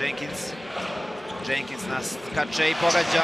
Jenkins. Jenkins naskače i pogađa.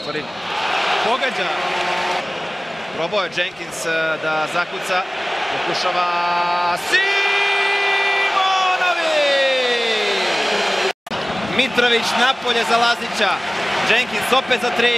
Stvari, pogađa. Probao je Jenkins eh, da zakuca. Pokušava Simonović! Mitrović napolje za Lazića. Jenkins opet za tri.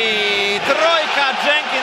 Trojka Jenkinsa!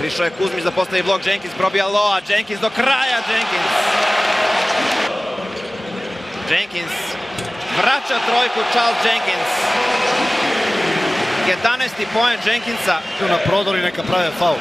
Prišao je Kuzmić da postavi blok, Jenkins probija Loa, Jenkins do kraja, Jenkins. Jenkins vraća trojku, Charles Jenkins. 11. poen Jenkinsa. Na prodor i neka prave faul.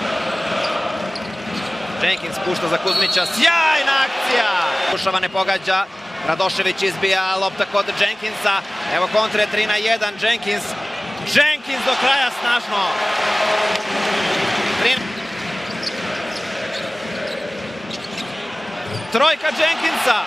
Jenkins pušta za Kuzmića, sjajna akcija! Kušava ne pogađa, Radošević izbija lopta kod Jenkinsa. Evo kontre 3 na 1, Jenkins. Jenkins do kraja snažno. Trojka Jenkinsa.